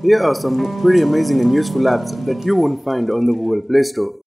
Here are some pretty amazing and useful apps that you won't find on the Google Play Store.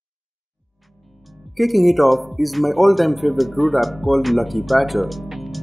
Kicking it off is my all-time favorite root app called Lucky Patcher.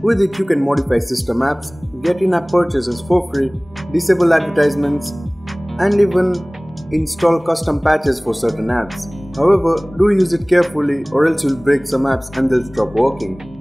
With it you can modify system apps, get in-app purchases for free, disable advertisements, and even install custom patches for certain apps. However, do use it carefully or else you'll break some apps and they'll stop working.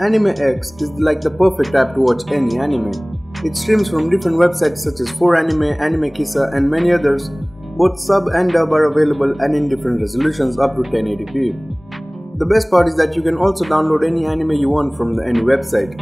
AnimeX is like the perfect app to watch any anime. It streams from different websites such as 4anime, AnimeKisa and many others. Both sub and dub are available and in different resolutions up to 1080p. The best part is that you can also download any anime you want from the any website.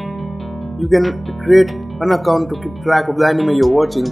You can create an account to keep track of the anime you're watching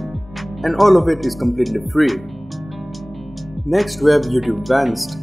and all of it is completely free. Next we have YouTube Vanced.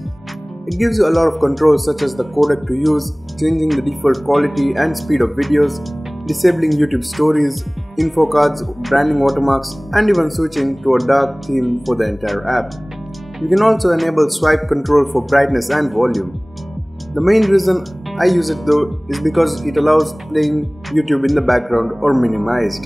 It gives you a lot of controls such as the codec to use, changing the default quality and speed of videos, disabling YouTube stories, info cards, branding watermarks, and even switching to a dark theme for the entire app. You can also enable swipe control for brightness and volume. The main reason I use it though is because it allows playing YouTube in the background or minimized.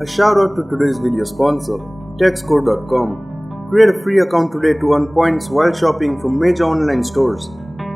A shout out to today's video sponsor, TechScore.com. Create a free account today to earn points while shopping from major online stores.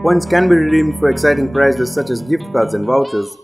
Points can be redeemed for exciting prizes such as gift cards and vouchers.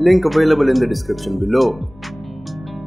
Link available in the description below.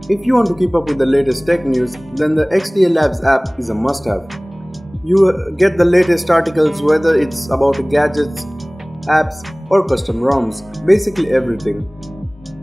If you want to keep up with the latest tech news, then the XDA Labs app is a must-have. You uh, get the latest articles whether it's about gadgets, apps or custom ROMs, basically everything.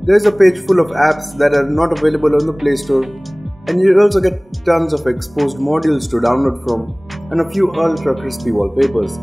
There's a page full of apps that are not available on the Play Store and you also get tons of Xposed modules to download from and a few ultra crispy wallpapers.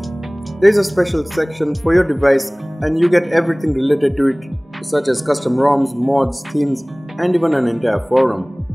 There's a special section for your device and you get everything related to it such as custom ROMs, mods, themes and even an entire forum.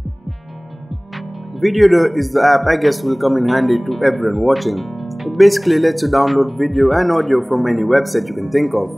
Videoder is the app I guess will come in handy to everyone watching. It basically lets you download video and audio from any website you can think of,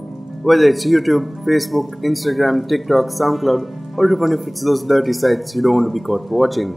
whether it's YouTube, Facebook, Instagram, TikTok, SoundCloud, or even if it's those dirty sites you don't want to be caught watching.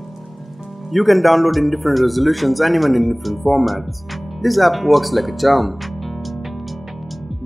You can download in different resolutions and even in different formats. This app works like a charm.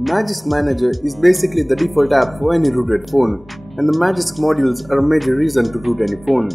Magisk Manager is basically the default app for any rooted phone, and the Magisk modules are a major reason to root any phone.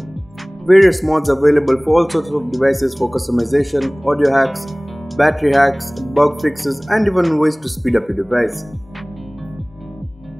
Various mods are available for all sorts of devices for customization, audio hacks, battery hacks, bug fixes, and even ways to speed up your device.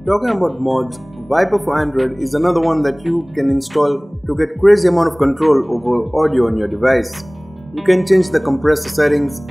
Talking about mods, Viper4Android is another one that you can install to get crazy amount of control over audio on your device. You can change the compressor settings,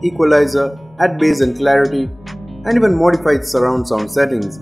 equalizer, add bass and clarity, and even modify its surround sound settings.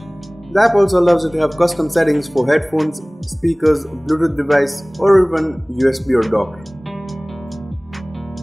The app also allows you to have custom settings for headphones, speakers, Bluetooth device, or even USB or dock.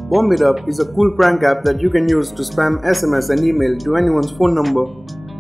Bombitup is a cool prank app that you can use to spam SMS and email to anyone's phone number,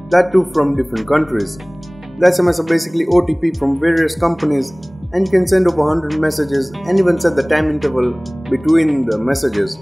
that too from different countries. The SMS are basically OTP from various companies and you can send over 100 messages and even set the time interval between the messages.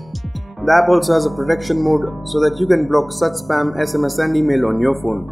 The app also has a protection mode so that you can block such spam, SMS and email on your phone.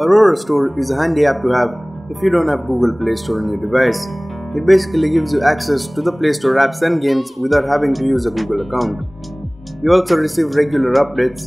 Aurora Store is a handy app to have if you don't have Google Play Store on your device. It basically gives you access to the Play Store apps and games without having to use a Google account. You also receive regular updates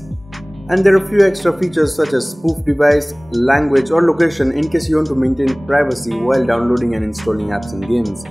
and there are a few extra features such as spoof device, language or location in case you want to maintain privacy while downloading and installing apps and games.